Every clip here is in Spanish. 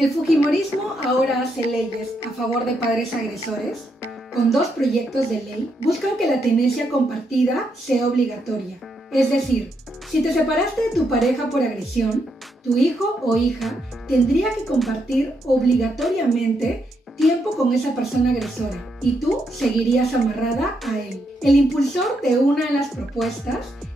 El Fujimorismo ahora hace leyes a favor de padres agresores. Con dos proyectos de ley buscan que la tenencia compartida sea obligatoria. Es decir, si te separaste de tu pareja por agresión, tu hijo o hija tendría que compartir obligatoriamente tiempo con esa persona agresora y tú seguirías amarrada a él. El impulsor de una de las propuestas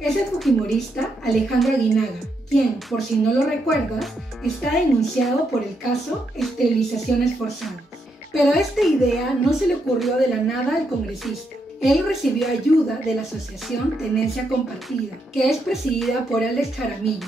es el fujimorista Alejandro Aguinaga, quien, por si no lo recuerdas, está denunciado por el caso esterilizaciones forzadas. Pero esta idea no se le ocurrió de la nada al congresista. Él recibió ayuda de la asociación Tenencia Compartida, que es presidida por Alex Jaramillo,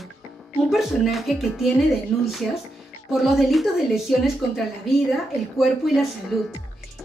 un personaje que tiene denuncias por los delitos de lesiones contra la vida, el cuerpo y la salud,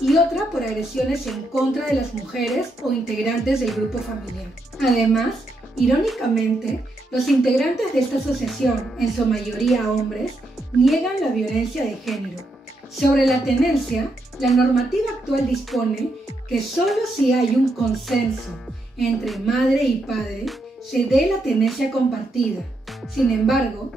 y otra por agresiones en contra de las mujeres o integrantes del grupo familiar. Además, irónicamente, los integrantes de esta asociación, en su mayoría hombres, niegan la violencia de género. Sobre la tenencia, la normativa actual dispone que solo si hay un consenso entre madre y padre se dé la tenencia compartida. Sin embargo,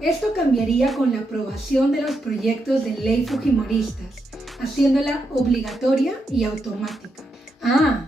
esto cambiaría con la aprobación de los proyectos de ley fujimoristas, haciéndola obligatoria y automática. Ah,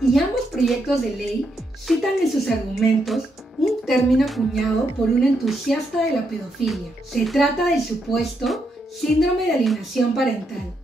y ambos proyectos de ley citan en sus argumentos un término acuñado por un entusiasta de la pedofilia. Se trata del supuesto síndrome de alienación parental,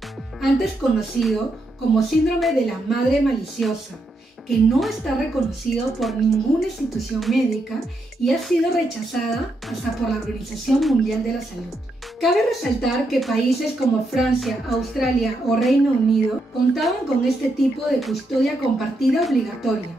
antes conocido como síndrome de la madre maliciosa, que no está reconocido por ninguna institución médica y ha sido rechazada hasta por la Organización Mundial de la Salud. Cabe resaltar que países como Francia, Australia o Reino Unido contaban con este tipo de custodia compartida obligatoria,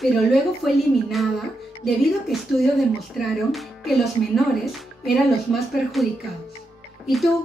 pero luego fue eliminada debido a que estudios demostraron que los menores eran los más perjudicados. ¿Y tú?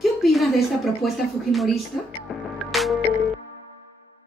¿Qué opinas de esta propuesta fujimorista?